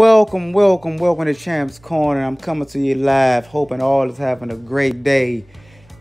Welcome, welcome, welcome to Champs Corner. I'm coming to you live, hoping all is having a great day.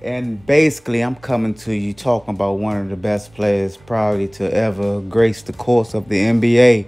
And basically, I'm coming to you talking about one of the best players probably to ever grace the course of the NBA.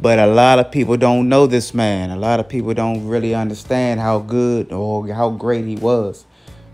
But a lot of people don't know this man. A lot of people don't really understand how good or how great he was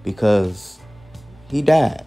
because he died.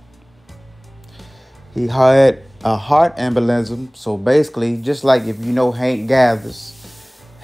He had a heart embolism. So basically, just like if you know Hank Gathers,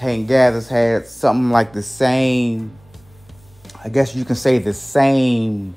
Hank Gathers had something like the same, I guess you can say the same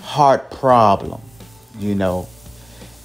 heart problem, you know.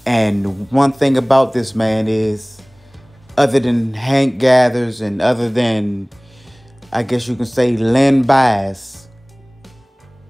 And one thing about this man is, other than Hank Gathers and other than, I guess you can say, Len Bias,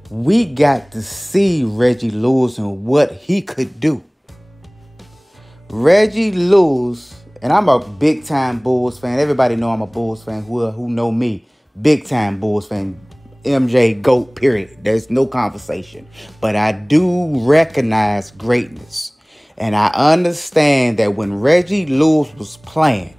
we got to see Reggie Lewis and what he could do. Reggie Lewis and I'm a big time Bulls fan. Everybody know I'm a Bulls fan. Who who know me? Big time Bulls fan. MJ GOAT, period. There's no conversation. But I do recognize greatness. And I understand that when Reggie Lewis was playing,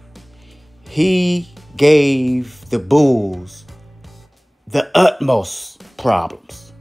he gave the Bulls the utmost problems.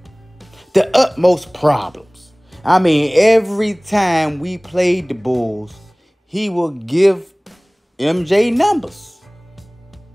The utmost problems. I mean, every time we played the Bulls, he will give MJ numbers.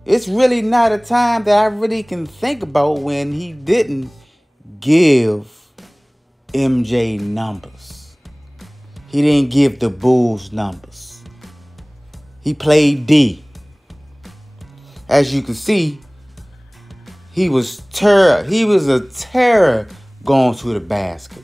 It's really not a time that I really can think about when he didn't give MJ numbers. He didn't give the Bulls numbers. He played D. As you can see, he was terror. He was a terror going to the basket.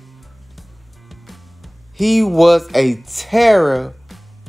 He was a terror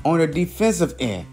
on the defensive end.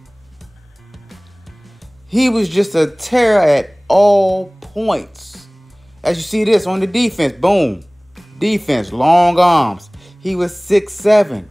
He was just a terror at all points. As you see this on the defense, boom. Defense, long arms. He was six seven.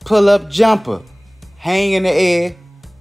Pull up jumper, hang in the air,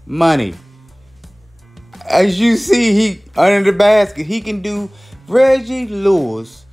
money. As you see, he under the basket, he can do. Reggie Lewis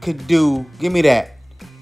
could do. Give me that.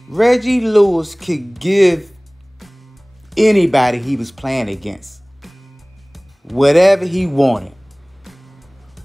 Reggie Lewis could give anybody he was playing against. Whatever he wanted,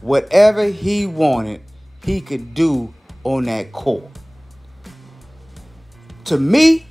whatever he wanted, he could do on that court. To me,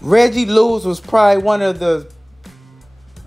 Reggie Lewis was probably one of the,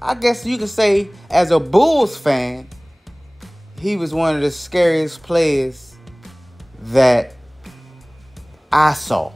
I guess you could say, as a Bulls fan, he was one of the scariest players that I saw.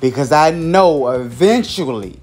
Because I know eventually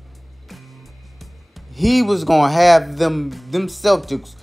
he was gonna have them them Celtics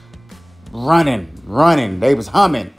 running, running. They was humming.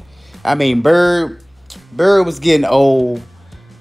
I mean, Bird Bird was getting old.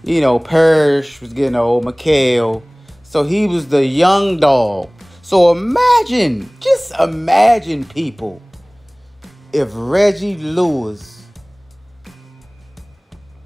You know, Parish was getting old. McHale. So he was the young dog. So imagine, just imagine people if Reggie Lewis,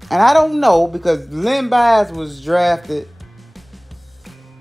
and I don't know because Len Bias was drafted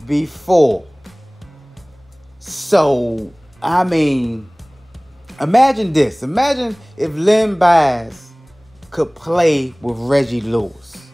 before so, I mean, imagine this. Imagine if Len Bias could play with Reggie Lewis.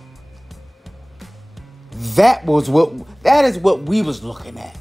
That was what that is what we was looking at.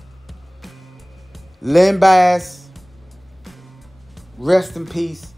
Len Bias, rest in peace.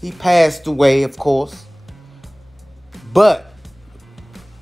He passed away, of course. But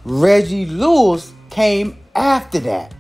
Reggie Lewis came after that.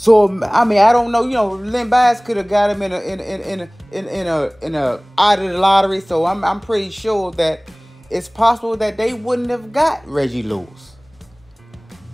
So I mean, I don't know. You know, Len Bias could have got him in a in in in in, in a in a out of the lottery. So I'm I'm pretty sure that it's possible that they wouldn't have got Reggie Lewis.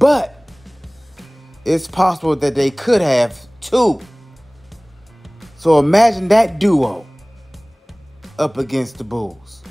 But it's possible that they could have too. So imagine that duo up against the Bulls.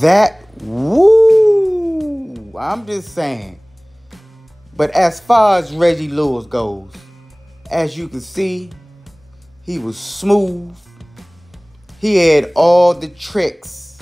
That woo! I'm just saying but as far as Reggie Lewis goes, as you can see, he was smooth. He had all the tricks.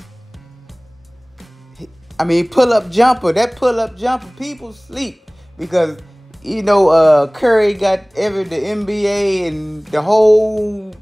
I mean, pull up jumper. That pull up jumper, people sleep because you know uh, Curry got every the NBA and the whole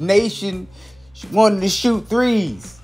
nation wanted to shoot threes.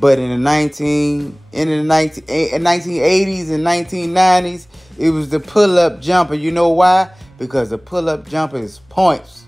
But in the 19 in the 19, 1980s and 1990s, it was the pull up jumper. You know why? Because the pull up jumper is points.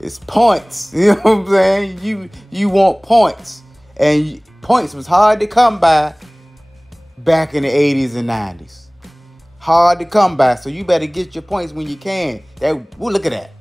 It's points. You know what I'm saying? You you want points, and points was hard to come by back in the 80s and 90s. Hard to come by, so you better get your points when you can. That well, look at that.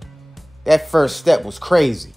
That first step was crazy.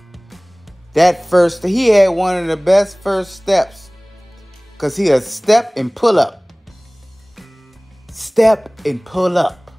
That first, he had one of the best first steps, cause he a step and pull up, step and pull up.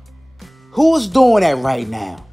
Who's doing that right now?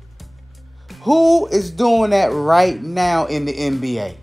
Who is doing that right now in the NBA?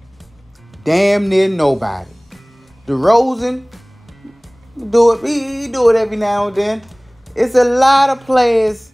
Damn near nobody. DeRozan do it. He, do it every now and then. It's a lot of players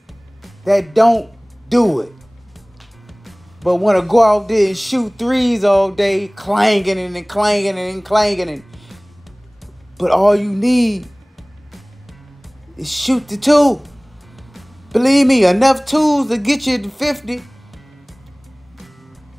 that don't do it. But want to go out there and shoot threes all day, clanging and clanging and clanging. And, but all you need is shoot the two. Believe me, enough tools to get you to 50.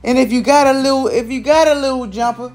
And if you got a little, if you got a little jumper,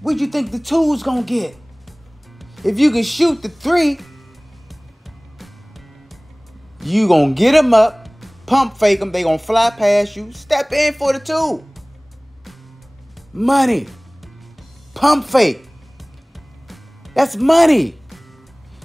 what you think the two's gonna get? If you can shoot the three, you gonna get them up, pump fake them, they gonna fly past you, step in for the two. Money. Pump fake. That's money.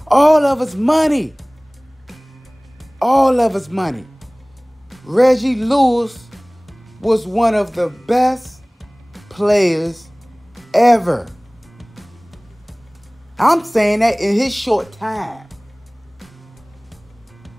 All of us money. All of us money. Reggie Lewis was one of the best players ever. I'm saying that in his short time.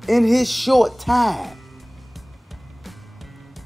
In his short time.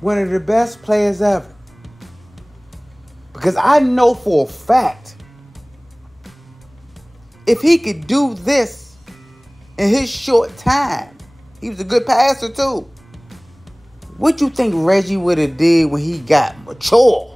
One of the best players ever. Because I know for a fact if he could do this in his short time, he was a good passer too. What you think Reggie would have did when he got mature?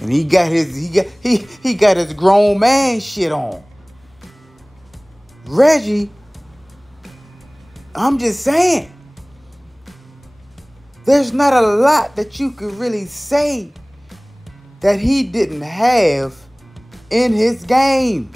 And he got his he got he he got his grown man shit on. Reggie, I'm just saying. There's not a lot that you could really say that he didn't have in his game.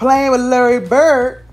Playing with Larry Bird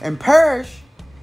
and Parish,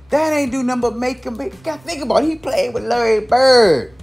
that ain't do nothing but make him. Got think about it. He played with Larry Bird.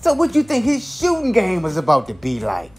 So what you think his shooting game was about to be like?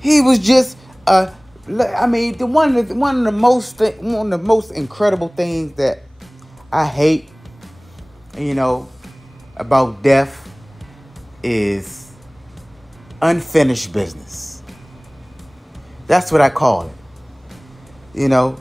He was just uh I mean the one of the, one of the most one of the most incredible things that I hate you know about death is unfinished business. That's what I call it. You know,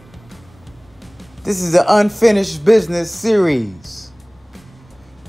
this is an unfinished business series.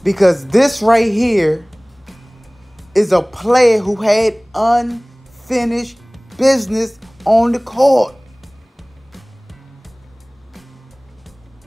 Because this right here is a player who had unfinished business on the court.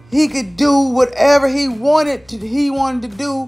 He could do whatever he wanted to he wanted to do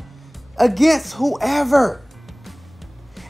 against whoever.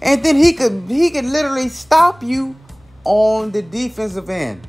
And then he could he could literally stop you on the defensive end.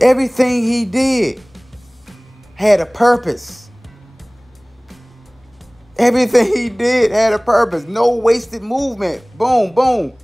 Everything he did had a purpose. Everything he did had a purpose. No wasted movement. Boom, boom.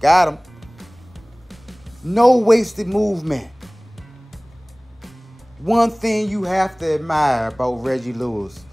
Got him. No wasted movement. One thing you have to admire about Reggie Lewis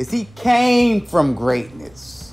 is he came from greatness.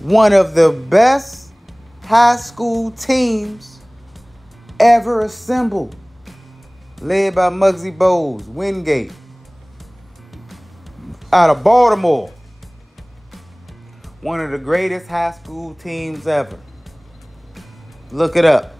One of the best high school teams ever assembled led by Muggsy Bogues, Wingate, out of Baltimore. One of the greatest high school teams ever. Look it up.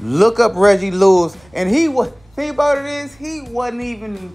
Look up Reggie Lewis. And he was, think about it is, he wasn't even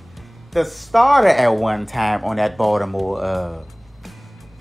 the starter at one time on that Baltimore uh,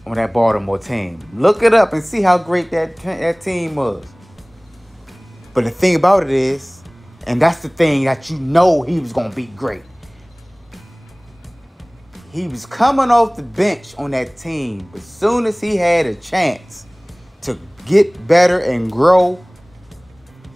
on that Baltimore team. Look it up and see how great that that team was. But the thing about it is, and that's the thing that you know he was going to be great. He was coming off the bench on that team, but soon as he had a chance to get better and grow,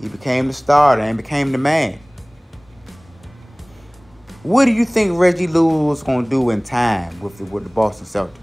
he became the starter and became the man. What do you think Reggie Lewis was going to do in time with the, with the Boston Celtics?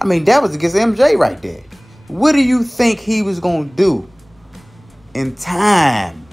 I mean, that was against MJ right there. What do you think he was going to do in time?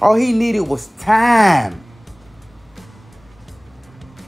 All he needed was time.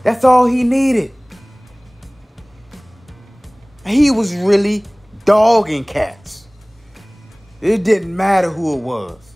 That's all he needed. He was really dogging cats. It didn't matter who it was.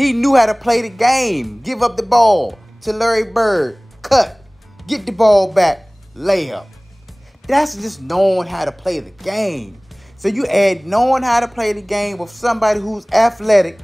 He knew how to play the game. Give up the ball to Larry Bird. Cut. Get the ball back. Layup. That's just knowing how to play the game. So you add knowing how to play the game with somebody who's athletic,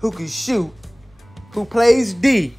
who can shoot, who plays D.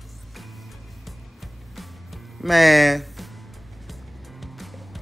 Man,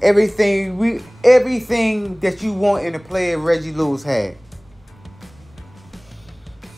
everything we everything that you want in a player Reggie Lewis had.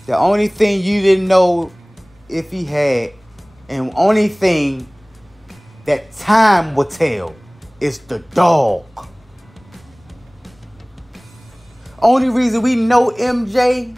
The only thing you didn't know if he had, and only thing that time will tell is the dog. Only reason we know MJ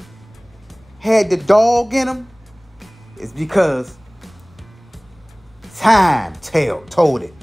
had the dog in him is because time tell, told it.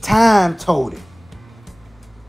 Time told it.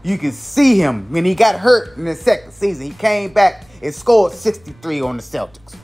You can see him when he got hurt in the second season. He came back and scored 63 on the Celtics.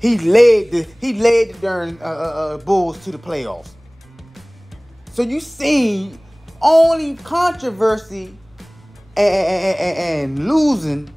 He led the he led the darn uh, uh, uh, Bulls to the playoffs. So you see, only controversy and, and, and losing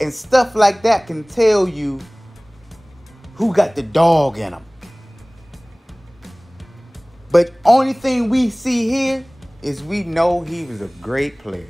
and stuff like that can tell you who got the dog in them. But only thing we see here is we know he was a great player.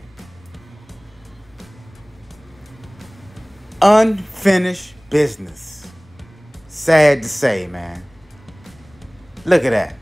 Unfinished business. Sad to say, man. Look at that.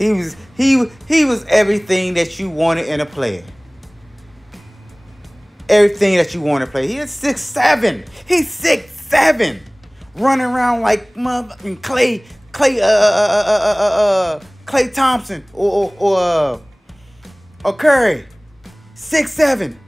He was he he was everything that you wanted in a player. Everything that you want to play. He is six seven. He's six seven, running around like mother Clay Clay, uh, uh, uh, uh, Klay Thompson or or, or, or Curry, six seven.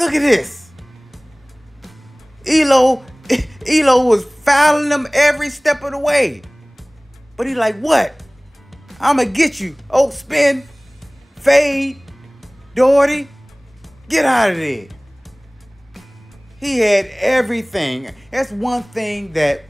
Look at this. Elo, Elo was fouling them every step of the way. But he like, what? I'ma get you. Oh, spin, fade, Doherty, get out of there. He had everything. That's one thing that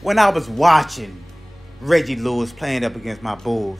when I was watching Reggie Lewis playing up against my Bulls,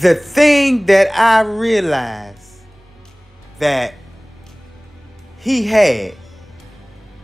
the thing that I realized that he had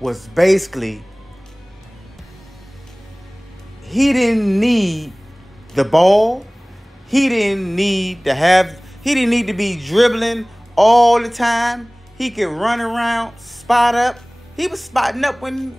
was basically he didn't need the ball. He didn't need to have he didn't need to be dribbling all the time. He could run around, spot up, he was spotting up when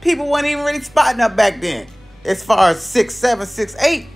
people weren't even really spotting up back then. As far as six, seven, six, eight.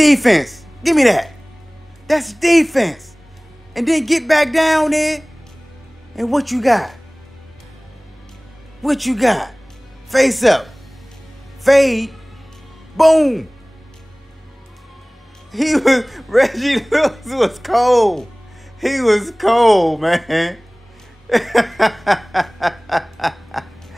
Defense. Give me that. That's defense. And then get back down there. And what you got? What you got? Face up. Fade. Boom. He was Reggie Lewis was cold. He was cold, man. it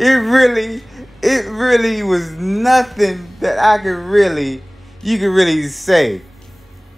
really, it really was nothing that I could really, you could really say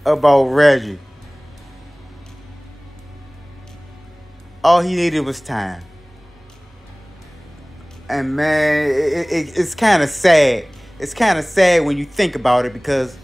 about Reggie. All he needed was time. And man, it, it, it's kind of sad. It's kind of sad when you think about it because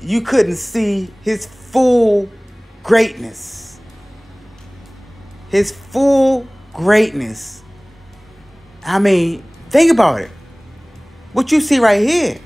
you couldn't see his full greatness. His full greatness. I mean, think about it. What you see right here.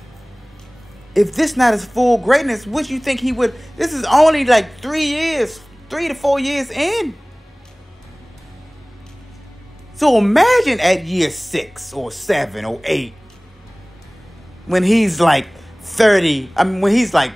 If this not his full greatness, what you think he would? This is only like three years, three to four years in. So imagine at year six or seven or eight, when he's like 30, I mean, when he's like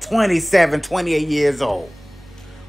27, 28 years old.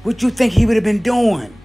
What you think he would have been doing?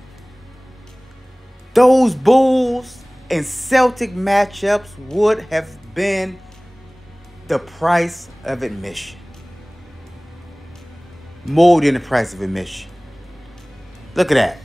Those Bulls and Celtic matchups would have been the price of admission. More than the price of admission. Look at that.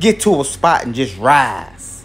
get to a spot and just rise.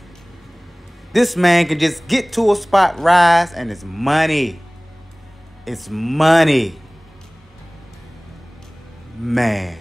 This man can just get to a spot, rise, and it's money. It's money. Man.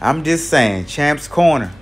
I'm just saying, Champ's Corner.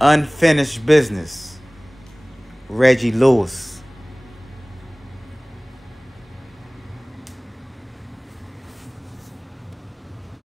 Unfinished business. Reggie Lewis.